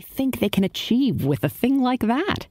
think they can achieve with a thing like that.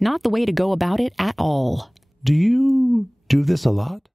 Not the way to go about it at all. Do you do this a lot?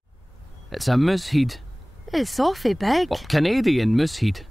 It's a moose heed. It's awfully big. Well, Canadian moose heed.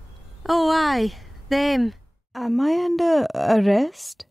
Oh, aye. Them. Am I under arrest?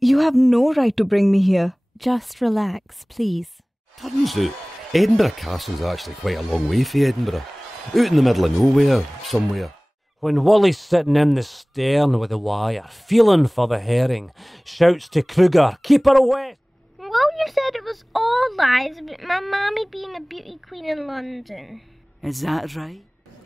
You have no right to bring me here. Just relax, please. Turns out, Edinburgh Castle's actually quite a long way from Edinburgh. Out in the middle of nowhere, somewhere. When Wally's sitting in the stern with the wire, feeling for the herring, shouts to Kruger, Keep her away! Well, you said it was all lies about my mammy being a beauty queen in London. Is that right?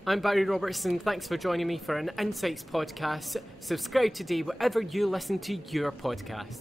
I'm Barry Robertson. Thanks for joining me for an Insights podcast. Subscribe today wherever you listen to your podcast.